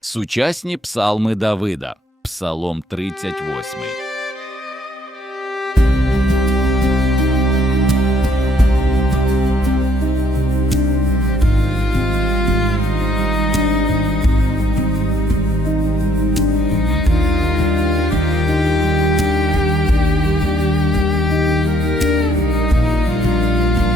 Сучасні псалми Давида, Псалом 38.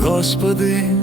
Господи,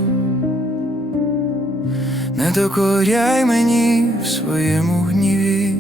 докоряй мені в своєму гніві,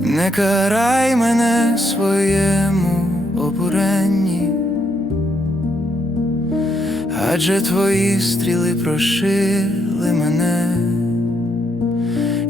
не карай мене своєму обуренні, адже твої стріли прошили мене.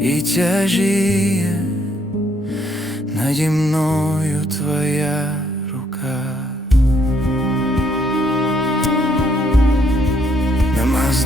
І тяжіє наді мною твоя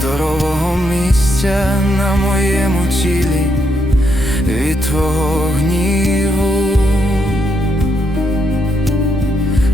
здорового місця на моєму тілі від твого гніву,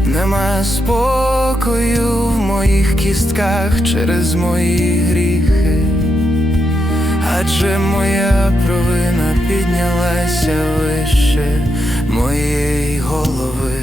нема спокою в моїх кістках через мої гріхи, адже моя провина піднялася вище моєї голови.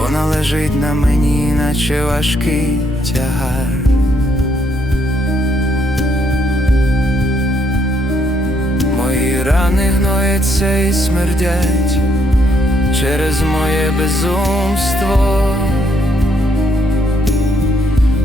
Вона лежить на мені, наче важкий тягар. Мої рани гнояться і смердять через моє безумство,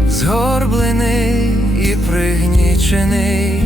згорблений і пригнічений.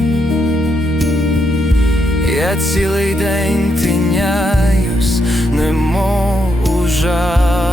Я цілий день тиняюсь, немов у жалобі.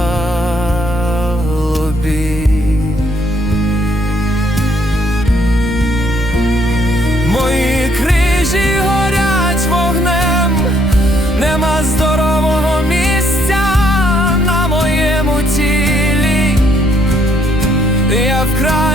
Я вкрай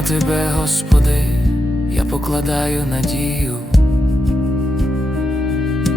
на тебе, Господи, я покладаю надію.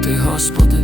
Ти, Господи,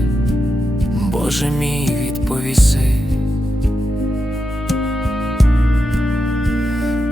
Боже мій, відповіси.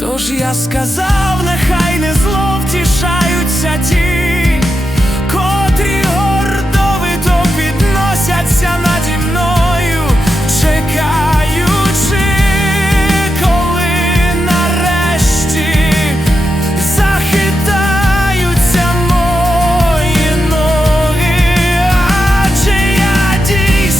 Тож я сказав, нехай не зло втішаються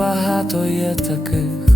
багато є таких,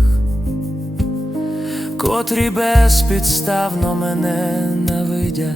котрі безпідставно мене навидять.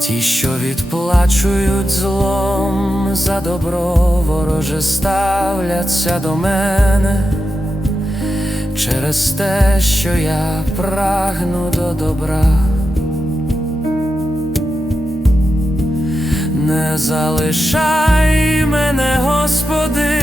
Ті, що відплачують злом за добро, вороже ставляться до мене через те, що я прагну до добра. Не залишай мене, Господи,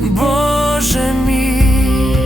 Боже мій.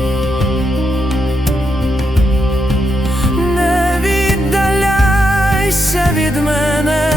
Не віддаляйся від мене,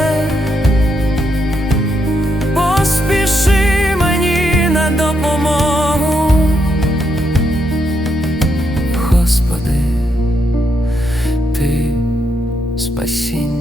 поспіши мені на допомогу, Господи, ти спасіння.